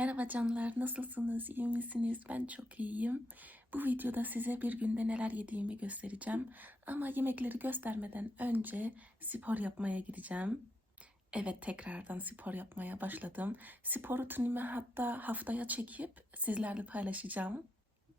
Merhaba canlar, nasılsınız? İyi misiniz? Ben çok iyiyim. Bu videoda size bir günde neler yediğimi göstereceğim. Ama yemekleri göstermeden önce spor yapmaya gideceğim. Evet, tekrardan spor yapmaya başladım. Spor rutinimi hatta haftaya çekip sizlerle paylaşacağım.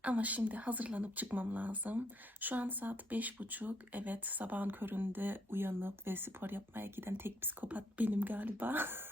Ama şimdi hazırlanıp çıkmam lazım. Şu an saat beş buçuk. Evet, sabahın köründe uyanıp ve spor yapmaya giden tek psikopat benim galiba.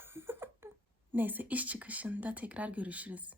Neyse iş çıkışında tekrar görüşürüz.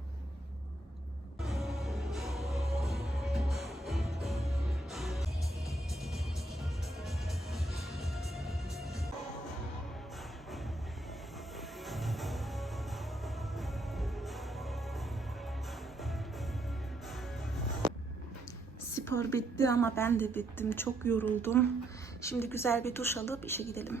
Spor bitti ama ben de bittim. Çok yoruldum. Şimdi güzel bir duş alıp işe gidelim.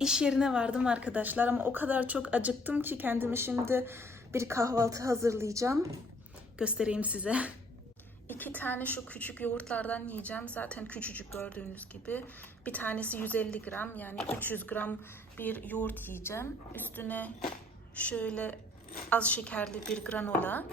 İş yerine vardım arkadaşlar ama o kadar çok acıktım ki kendime şimdi bir kahvaltı hazırlayacağım. Göstereyim size. İki tane şu küçük yoğurtlardan yiyeceğim. Zaten küçücük gördüğünüz gibi. Bir tanesi 150 gram yani 300 gram bir yoğurt yiyeceğim. Üstüne şöyle az şekerli bir granola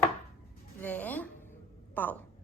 ve Paulo.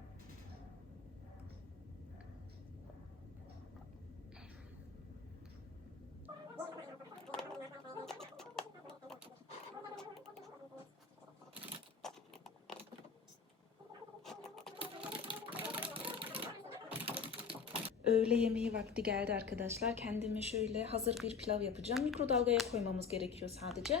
Öğle yemeği vakti geldi arkadaşlar. Kendime şöyle hazır bir pilav yapacağım. Mikrodalgaya koymamız gerekiyor sadece.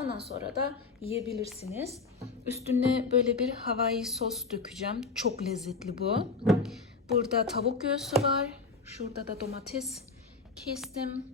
Ondan sonra da yiyebilirsiniz. Üstüne böyle bir havai sos dökeceğim. Çok lezzetli bu. Burada tavuk göğsü var. Şurada da domates kestim.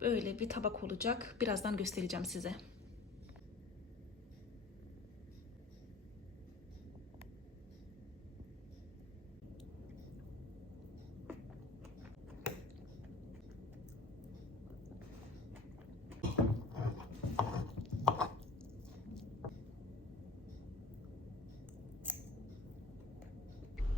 Böyle bir tabak olacak. Birazdan göstereceğim size.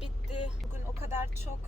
Bitti. Bugün o kadar çok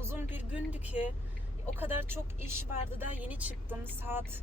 uzun bir gündü ki o kadar çok iş vardı da yeni çıktım saat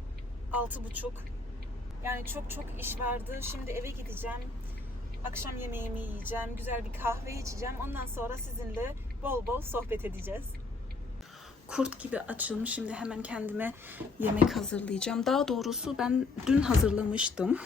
altı buçuk. Yani çok çok iş vardı. Şimdi eve gideceğim. Akşam yemeğimi yiyeceğim. Güzel bir kahve içeceğim. Ondan sonra sizinle bol bol sohbet edeceğiz. Kurt gibi açılmış. Şimdi hemen kendime yemek hazırlayacağım. Daha doğrusu ben dün hazırlamıştım.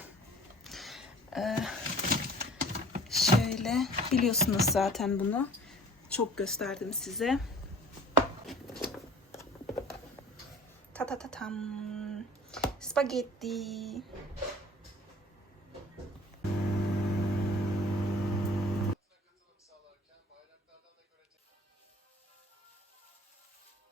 Ee, şöyle biliyorsunuz zaten bunu. Çok gösterdim size. Ta ta ta tam. Spagetti.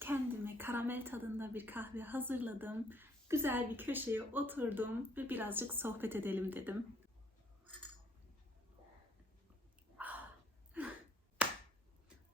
Kendime karamel tadında bir kahve hazırladım. Güzel bir köşeye oturdum ve birazcık sohbet edelim dedim.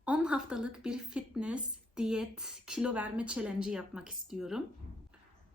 10 haftalık bir fitness, diyet, kilo verme challenge yapmak istiyorum.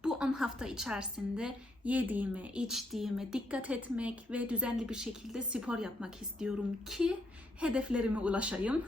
Bu 10 hafta içerisinde yediğime, içtiğime dikkat etmek ve düzenli bir şekilde spor yapmak istiyorum ki hedeflerime ulaşayım.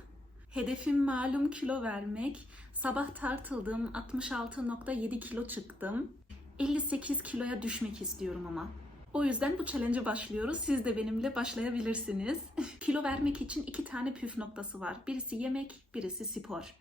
Hedefim malum kilo vermek. Sabah tartıldım 66.7 kilo çıktım. 58 kiloya düşmek istiyorum ama. O yüzden bu challenge'e başlıyoruz. Siz de benimle başlayabilirsiniz. Kilo vermek için iki tane püf noktası var. Birisi yemek, birisi spor.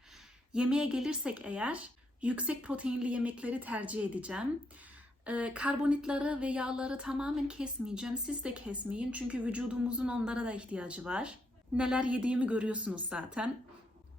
Yemeğe gelirsek eğer yüksek proteinli yemekleri tercih edeceğim. Ee, ve yağları tamamen kesmeyeceğim. Siz de kesmeyin çünkü vücudumuzun onlara da ihtiyacı var. Neler yediğimi görüyorsunuz zaten.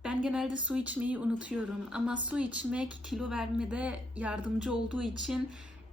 Ben genelde su içmeyi unutuyorum ama su içmek kilo vermede yardımcı olduğu için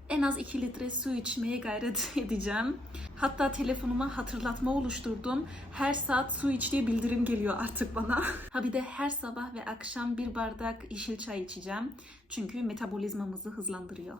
en az 2 litre su içmeye gayret edeceğim. Hatta telefonuma hatırlatma oluşturdum. Her saat su iç diye bildirim geliyor artık bana. ha bir de her sabah ve akşam bir bardak yeşil çay içeceğim. Çünkü metabolizmamızı hızlandırıyor.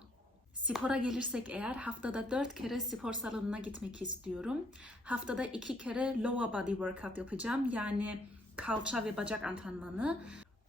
Spora gelirsek eğer haftada 4 kere spor salonuna gitmek istiyorum. Haftada 2 kere lower body workout yapacağım. Yani kalça ve bacak antrenmanı.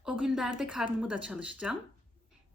O günlerde karnımı da çalışacağım.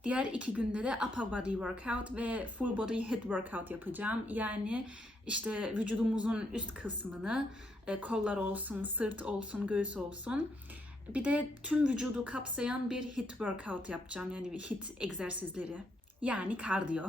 Diğer iki günde de upper body workout ve full body hit workout yapacağım. Yani işte vücudumuzun üst kısmını, e, kollar olsun, sırt olsun, göğüs olsun. Bir de tüm vücudu kapsayan bir hit workout yapacağım. Yani bir hit egzersizleri. Yani kardiyo.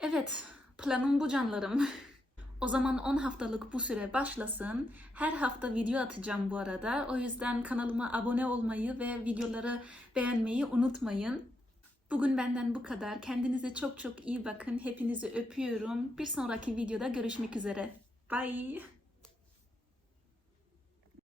Evet, planım bu canlarım. O zaman 10 haftalık bu süre başlasın. Her hafta video atacağım bu arada. O yüzden kanalıma abone olmayı ve videoları beğenmeyi unutmayın. Bugün benden bu kadar. Kendinize çok çok iyi bakın. Hepinizi öpüyorum. Bir sonraki videoda görüşmek üzere. Bye.